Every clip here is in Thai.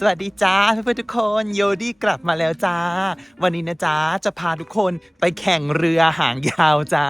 สวัสดีจ้าเพื่อนๆทุกคนโยดี้กลับมาแล้วจ้า วันนี้นะจ้าจะพาทุกคนไปแข่งเรือหางยาวจ้า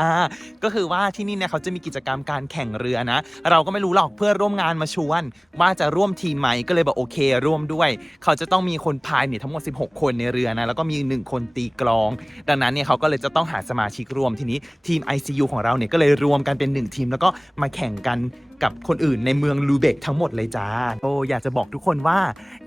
ก็คือว่าที่นี่เนี่ยเขาจะมีกิจกรรมการแข่งเรือนะ เราก็ไม่รู้หรอกเพื่อนร่วมงานมาชวน ว่าจะร่วมทีมไหมก็เลยบอกโอเคร่วมด้วย เขาจะต้องมีคนพายเนี่ยทั้งหมด 16 คนในเรือนะแล้วก็มีหนึ่งคนตีกลอง ดังนั้นเนี่ยเขาก็เลยจะต้องหาสมาชิกรวมทีนี้ทีม ICU ของเราเนี่ยก็เลยรวมกันเป็นหนึ่งทีม แล้วก็มาแข่งกันกับคนอื่นในเมืองลูเบกทั้งหมดเลยจ้าโอ้อยากจะบอกทุกคนว่า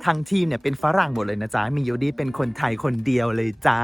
ทั้งทีมเนี่ยเป็นฝรั่งหมดเลยนะจ๊ะ มีโยดี้เป็นคนไทยคนเดียวเลยจ้า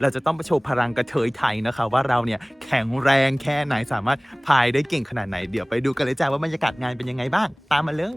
เราจะต้องไปโชว์พลังกระเทยไทยนะคะ ว่าเราเนี่ยแข็งแรงแค่ไหนสามารถพายได้เก่งขนาดไหน เดี๋ยวไปดูกันเลยจ้าว่าบรรยากาศงานเป็นยังไงบ้าง ตามมาเลย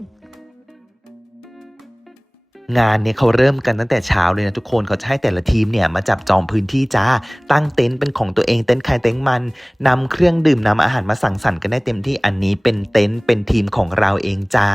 งานเนี่ยเขาเริ่มกันตั้งแต่เช้าเลยนะทุกคนเขาจะให้แต่ละทีมเนี่ยมาจับจองพื้นที่จ้าตั้งเต็นท์เป็นของตัวเองเต็นท์ใครเต็นท์มันนำเครื่องดื่มนำอาหารมาสั่งสรรค์กันได้เต็มที่อันนี้เป็นเต็นท์เป็นทีมของเราเองจ้า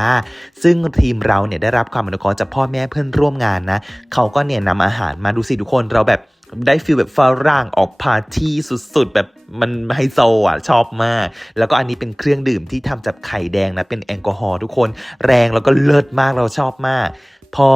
ซึ่งทีมเราเนี่ยได้รับความอนุเคราะห์จากพ่อแม่เพื่อนร่วมงานนะเขาก็เนี่ยนำอาหารมาดูสิทุกคนเราแบบได้ฟีลแบบฝรั่งออกปาร์ตี้สุดๆ แบบมันไฮโซอะ ชอบมาก แล้วก็อันนี้เป็นเครื่องดื่มที่ทำจากไข่แดงนะ เป็นแอลกอฮอล์ทุกคน แรงแล้วก็เลิศมากเราชอบมาก พอ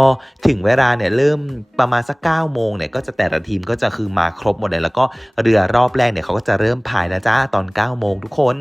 ถึงเวลาเนี่ยเริ่มประมาณสัก9โมงเนี่ยก็จะแต่ละทีมก็จะคือมาครบหมดเลย แล้วก็เรือรอบแรกเนี่ยเขาก็จะเริ่มพายนะจ้าตอน9โมงทุกคน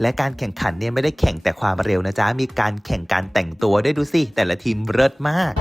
และการแข่งขันเนี่ยไม่ได้แข่งแต่ความเร็วนะจ๊ะ มีการแข่งการแต่งตัวด้วยดูสิ แต่ละทีมเลิศมาก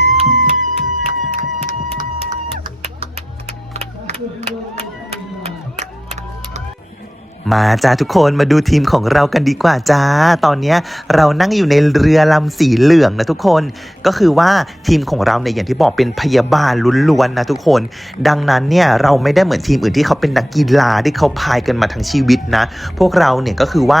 มาจ้าทุกคนมาดูทีมของเรากันดีกว่าจ้า ตอนนี้เรานั่งอยู่ในเรือลำสีเหลืองนะทุกคน ก็คือว่าทีมของเราเนี่ยอย่างที่บอกเป็นพยาบาลล้วนๆนะทุกคน ดังนั้นเนี่ยเราไม่ได้เหมือนทีมอื่นที่เขาเป็นนักกีฬาที่เขาพายกันมาทั้งชีวิตนะ พวกเราเนี่ยก็คือว่า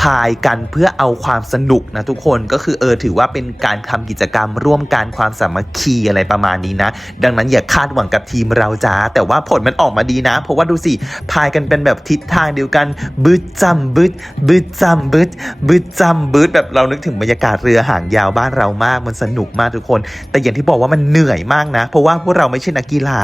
พายกันเพื่อเอาความสนุกนะทุกคนก็คือเออถือว่าเป็นการทำกิจกรรมร่วมกันความสามัคคีอะไรประมาณนี้นะ ดังนั้นอย่าคาดหวังกับทีมเราจ้าแต่ว่าผลมันออกมาดีนะ เพราะว่าดูสิพายกันเป็นแบบทิศทางเดียวกันบึดจำบึดบึดจำบึดบึดจำบึดแบบเรานึกถึงบรรยากาศเรือหางยาวบ้านเรามากมันสนุกมากทุกคน แต่อย่างที่บอกว่ามันเหนื่อยมากนะ เพราะว่าพวกเราไม่ใช่นักกีฬา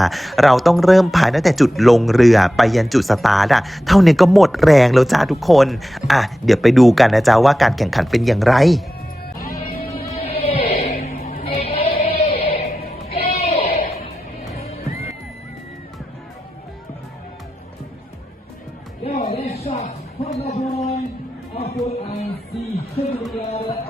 เราต้องเริ่มพายตั้งแต่จุดลงเรือไปยันจุดสตาร์ทอะเท่านี้ก็หมดแรงแล้วจ้าทุกคนอะเดี๋ยวไปดูกันนะจ๊ะว่าการแข่งขันเป็นอย่างไร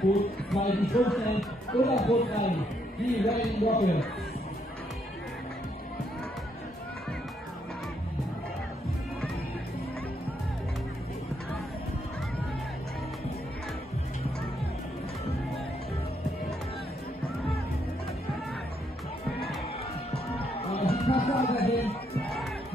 goed bij die voorstel, ook goed zijn, die wij in Rotterdam.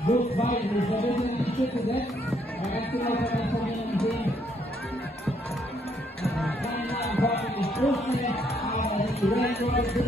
Volkswagen, dus we hebben een stuk gezet, maar echt wel van de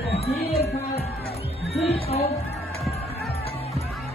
auf jeden Fall sich auf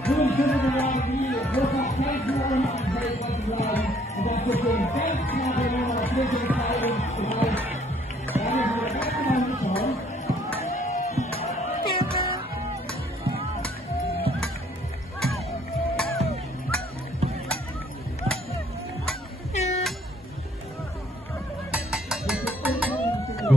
so die Schüttelbelag wie Hofer Franken und Anfeld zu bleiben. Und das ist ein ganz knappe Nummer 4 Entscheidung.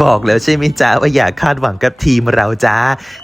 บอกแล้วใช่ไหมจ้าว่าอย่าคาดหวังกับทีมเราจ้า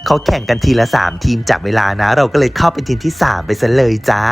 เขาแข่งกันทีละ 3 ทีมจับเวลานะ เราก็เลยเข้าเป็นทีมที่ 3 ไปซะเลยจ้า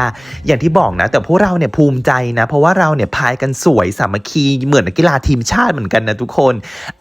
อย่างที่บอกนะ แต่พวกเราเนี่ยภูมิใจนะ เพราะว่าเราเนี่ยพายกันสวยสามัคคีเหมือนนักกีฬาทีมชาติเหมือนกันนะทุกคน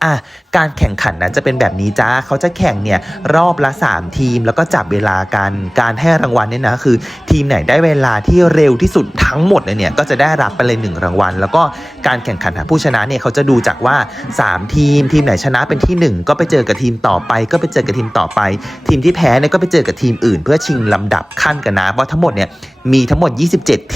อะการแข่งขันนั้นจะเป็นแบบนี้จ้าเขาจะแข่งเนี่ยรอบละ 3 ทีมแล้วก็จับเวลากันการให้รางวัลเนี่ยนะคือ ทีมไหนได้เวลาที่เร็วที่สุดทั้งหมดเลยเนี่ยก็จะได้รับไปเลยหนึ่งรางวัล แล้วก็การแข่งขันหาผู้ชนะเนี่ยเขาจะดูจากว่า 3 ทีมทีมไหนชนะเป็นที่ 1 ก็ไปเจอกับทีมต่อไป ก็ไปเจอกับทีมต่อไป ทีมที่แพ้เนี่ยก็ไปเจอกับทีมอื่น เพื่อชิงลำดับขั้นกันนะว่าทั้งหมดเนี่ยมีทั้งหมด 27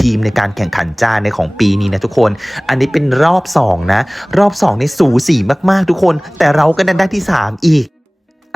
ทีมในการแข่งขันจ้าในของปีนี้นะทุกคน อันนี้เป็นรอบ 2 นะ รอบ2ในสูสีมากๆทุกคน แต่เราก็ดันได้ที่ 3 อีก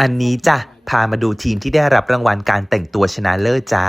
อันนี้จ้ะพามาดูทีมที่ได้รับรางวัลการแต่งตัวชนะเลิศจ้า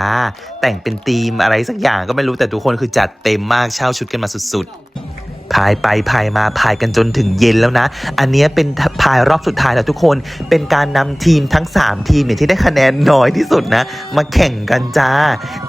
แต่งเป็นทีมอะไรสักอย่างก็ไม่รู้แต่ทุกคนคือจัดเต็มมากเช่าชุดกันมาสุดๆายไปพายมาพายกันจนถึงเย็นแล้วนะ อันนี้เป็นพายรอบสุดท้ายแล้วทุกคน เป็นการนำทีมทั้ง 3 ทีมเนี่ยที่ได้คะแนนน้อยที่สุดนะ มาแข่งกันจ้า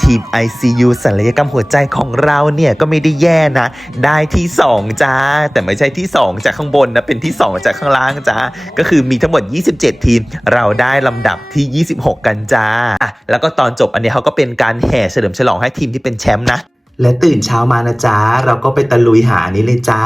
ทีม ICU ศัลยกรรมหัวใจของเราเนี่ยก็ไม่ได้แย่นะ ได้ที่ 2 จ้า แต่ไม่ใช่ที่ 2 จากข้างบนนะ เป็นที่ 2 จากข้างล่างจ้า ก็คือมีทั้งหมด 27 ทีม เราได้ลำดับที่ 26 กันจ้าอะแล้วก็ตอนจบอันนี้เขาก็เป็นการแห่เฉลิมฉลองให้ทีมที่เป็นแชมป์นะ และตื่นเช้ามานะจ๊ะ เราก็ไปตะลุยหาอันนี้เลยจ้า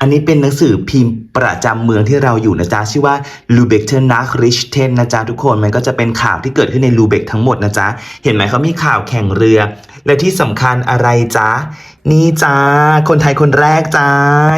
อันนี้เป็นหนังสือพิมพ์ประจำเมืองที่เราอยู่นะจ๊ะ ชื่อว่า l u b e c t e r n a c h r i c h t e n นะจ๊ะ ทุกคนมันก็จะเป็นข่าวที่เกิดขึ้นในลูเบกทั้งหมดนะจ๊ะ เห็นไหมเขามีข่าวแข่งเรือ และที่สำคัญอะไรจ๊ะ นี่จ้า คนไทยคนแรกจ้า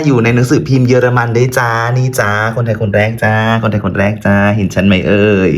อยู่ในหนังสือพิมพ์เยอรมันได้วยจ้า นี่จ้า คนไทยคนแรกจ้า คนไทยคนแรกจ้า เห็นฉันไหมเอ่ย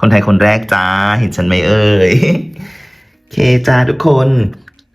คนไทยคนแรกจ้า เห็นฉันไหมเอ่ย เคจ้าทุกคน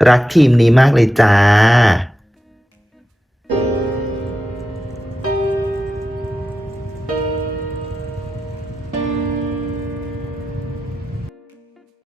รักทีมนี้มากเลยจ้า